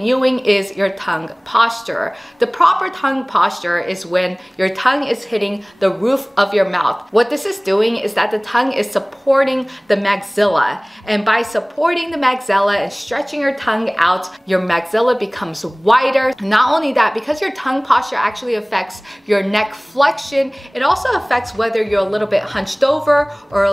Mewing is your tongue posture. The proper tongue posture is when your tongue is hitting the roof of your mouth. What this is doing is that the tongue is supporting the maxilla. And by supporting the maxilla and stretching your tongue out, your maxilla becomes wider. Not only that, because your tongue posture actually affects your neck flexion, it also affects whether you're a little bit hunched over or a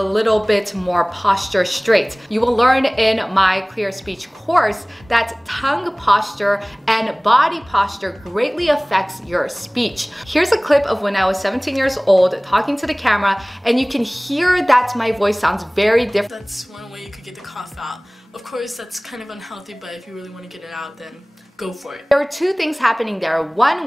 little bit more posture straight. You will learn in my clear speech course that tongue posture posture and body posture greatly affects your speech. Here's a clip of when I was 17 years old talking to the camera and you can hear that my voice sounds very different. That's one way you could get the cough out. Of course, that's kind of unhealthy, but if you really want to get it out, then go for it. There were two things happening there. One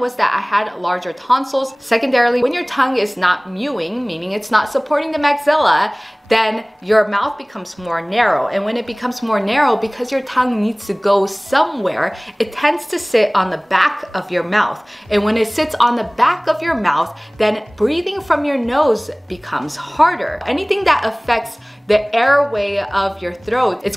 was that I had larger tonsils. Secondarily, when your tongue is not mewing, meaning it's not supporting the maxilla, then your mouth becomes more narrow. And when it becomes more narrow, because your tongue needs to go somewhere, it tends to sit on the back of your mouth. And when it sits on the back of your mouth, then breathing from your nose becomes harder. Anything that affects the airway of your throat, it's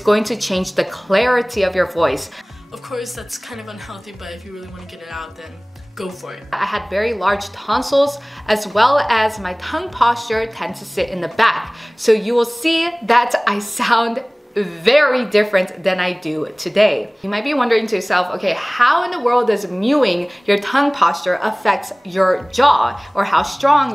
going to change the clarity of your voice. Of course, that's kind of unhealthy, but if you really want to get it out, then go for it. I had very large tonsils as well as my tongue posture tends to sit in the back. So you will see that I sound very different than I do today. You might be wondering to yourself, okay, how in the world does mewing your tongue posture affects your jaw or how strong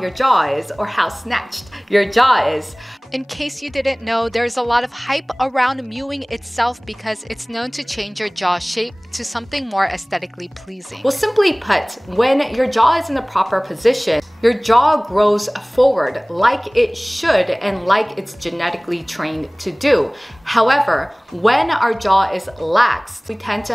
your jaw is or how snatched your jaw is? In case you didn't know, there's a lot of hype around mewing itself because it's known to change your jaw shape to something more aesthetically pleasing. Well, simply put, when your jaw is in the proper position, your jaw grows forward like it should and like it's genetically trained to do. However, when our jaw is lax, we tend to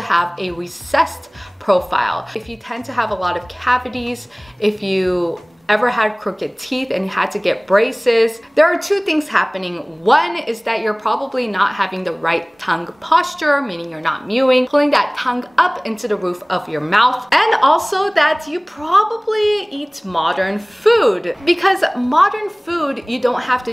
have a recessed profile. If you tend to have a lot of cavities, if you ever had crooked teeth and had to get braces, there are two things happening. One is that you're probably not having the right tongue posture, meaning you're not mewing, pulling that tongue up into the roof of your mouth. And also that you probably eat modern food because modern food, you don't have to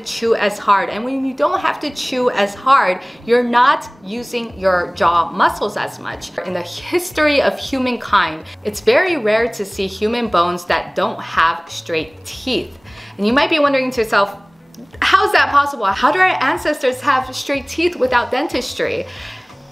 chew as hard. And when you don't have to chew as hard, you're not using your jaw muscles as much. In the history of humankind, it's very rare to see human bones that don't have straight teeth. And you might be wondering to yourself, how is that possible? How do our ancestors have straight teeth without dentistry?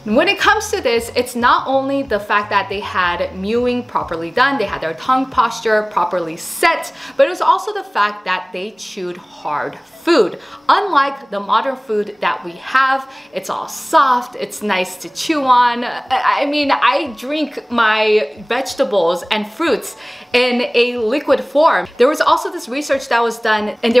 When it comes to this, it's not only the fact that they had mewing properly done, they had their tongue posture properly set, but it was also the fact that they chewed hard food. Unlike the modern food that we have, it's all soft, it's nice to chew on. I mean, I drink my vegetables and fruits in a liquid form. There was also this research that was done and they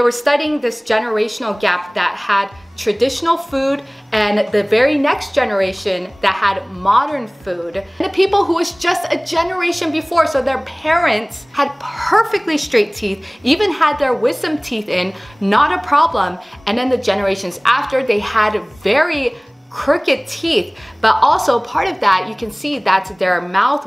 were studying this generational gap that had traditional food and the very next generation that had modern food. And the people who was just a generation before, so their parents had perfectly straight teeth, even had their wisdom teeth in, not a problem. And then the generations after, they had very crooked teeth. But also part of that, you can see that their mouth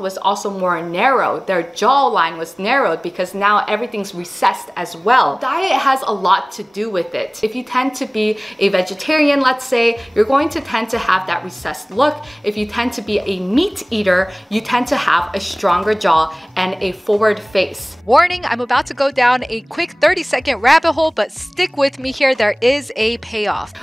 was also more narrow. Their jawline was narrowed because now everything's recessed as well. Diet has a lot to do with it. If you tend to be a vegetarian, let's say, you're going to tend to have that recessed look. If you tend to be a meat eater, you tend to have a stronger jaw and a forward face. Warning, I'm about to go down a quick 30 second rabbit hole, but stick with me here, there is a payoff.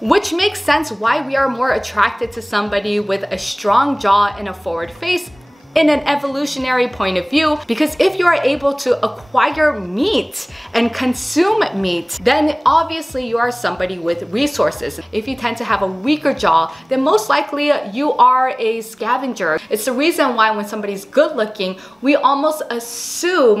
Which makes sense why we are more attracted to somebody with a strong jaw and a forward face in an evolutionary point of view because if you are able to acquire meat and consume meat, then obviously you are somebody with resources. If you tend to have a weaker jaw, then most likely you are a scavenger. It's the reason why when somebody's good looking, we almost assume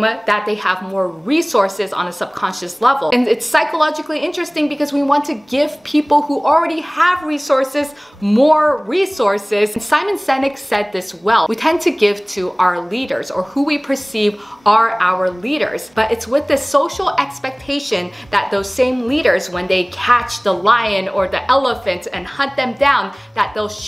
that they have more resources on a subconscious level. And it's psychologically interesting because we want to give people who already have resources more resources. And Simon Sinek said this well. We tend to give give to our leaders or who we perceive are our leaders. But it's with this social expectation that those same leaders, when they catch the lion or the elephant and hunt them down, that they'll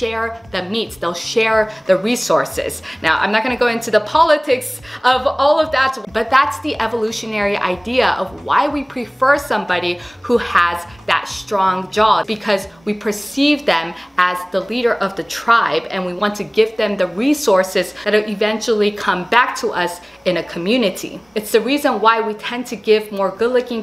share the meats, they'll share the resources. Now, I'm not gonna go into the politics of all of that, but that's the evolutionary idea of why we prefer somebody who has that strong jaw because we perceive them as the leader of the tribe and we want to give them the resources that will eventually come back to us in a community. It's the reason why we tend to give more good looking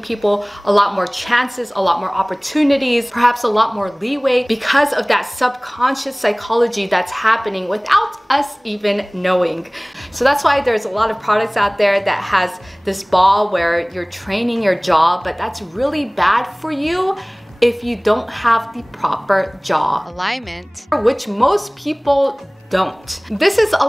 people a lot more chances, a lot more opportunities, perhaps a lot more leeway because of that subconscious psychology that's happening without us even knowing. So that's why there's a lot of products out there that has this ball where you're training your jaw, but that's really bad for you if you don't have the proper jaw alignment, which most people don't. This is a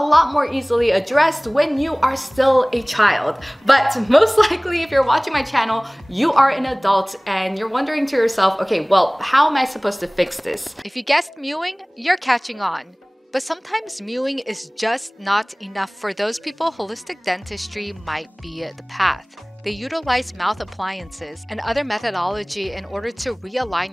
lot more easily addressed when you are still a child. But most likely if you're watching my channel, you are an adult and you're wondering to yourself, okay, well, how am I supposed to fix this? If you guessed mewing, you're catching on. But sometimes mewing is just not enough for those people holistic dentistry might be the path. They utilize mouth appliances and other methodology in order to realign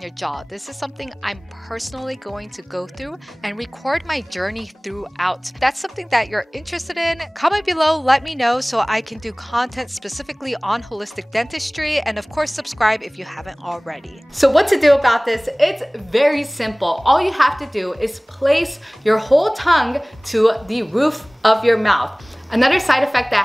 your jaw. This is something I'm personally going to go through and record my journey throughout. That's something that you're interested in. Comment below, let me know so I can do content specifically on holistic dentistry and of course subscribe if you haven't already. So what to do about this? It's very simple. All you have to do is place your whole tongue to the roof of your mouth. Another side effect that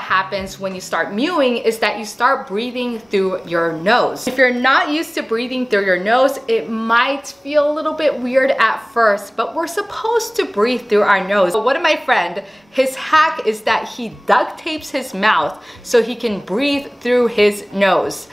happens when you start mewing is that you start breathing through your nose. If you're not used to breathing through your nose, it might feel a little bit weird at first, but we're supposed to breathe through our nose. But one of my friend, his hack is that he duct tapes his mouth so he can breathe through his nose.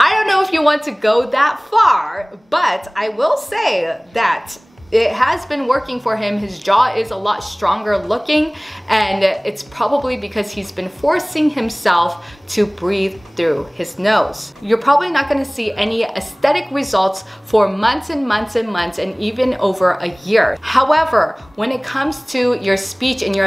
I don't know if you want to go that far, but I will say that it has been working for him. His jaw is a lot stronger looking and it's probably because he's been forcing himself to breathe through his nose. You're probably not gonna see any aesthetic results for months and months and months and even over a year. However, when it comes to your speech and your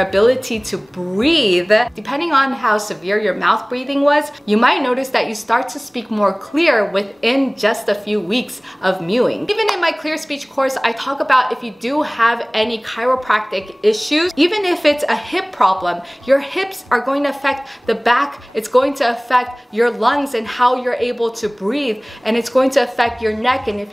ability to breathe, depending on how severe your mouth breathing was, you might notice that you start to speak more clear within just a few weeks of mewing. Even in my clear speech course, I talk about if you do have any chiropractic issues, even if it's a hip problem, your hips are going to affect the back, it's going to affect your lungs and how you're able to breathe, and it's going to affect your neck. And if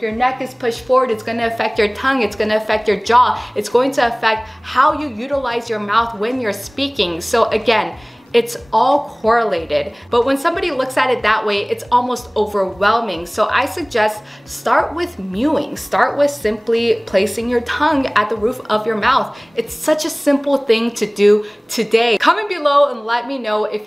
your neck is pushed forward, it's going to affect your tongue, it's going to affect your jaw, it's going to affect how you utilize your mouth when you're speaking. So again, it's all correlated. But when somebody looks at it that way, it's almost overwhelming. So I suggest start with mewing. Start with simply placing your tongue at the roof of your mouth. It's such a simple thing to do today. Comment below and let me know if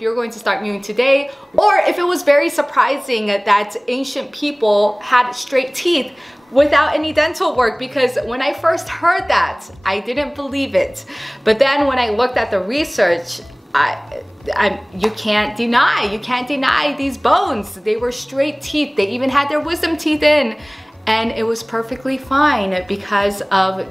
you're going to start mewing today or if it was very surprising that ancient people had straight teeth without any dental work because when I first heard that, I didn't believe it. But then when I looked at the research, I, I, you can't deny, you can't deny these bones. They were straight teeth. They even had their wisdom teeth in and it was perfectly fine because of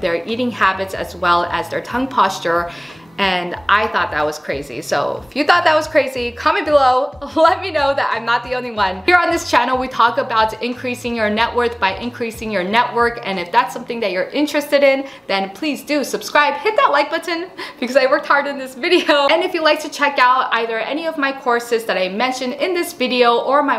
their eating habits as well as their tongue posture and I thought that was crazy. So if you thought that was crazy, comment below. Let me know that I'm not the only one. Here on this channel, we talk about increasing your net worth by increasing your network. And if that's something that you're interested in, then please do subscribe, hit that like button because I worked hard in this video. And if you'd like to check out either any of my courses that I mentioned in this video or my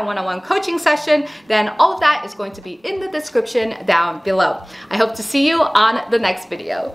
one-on-one -on -one coaching session, then all of that is going to be in the description down below. I hope to see you on the next video.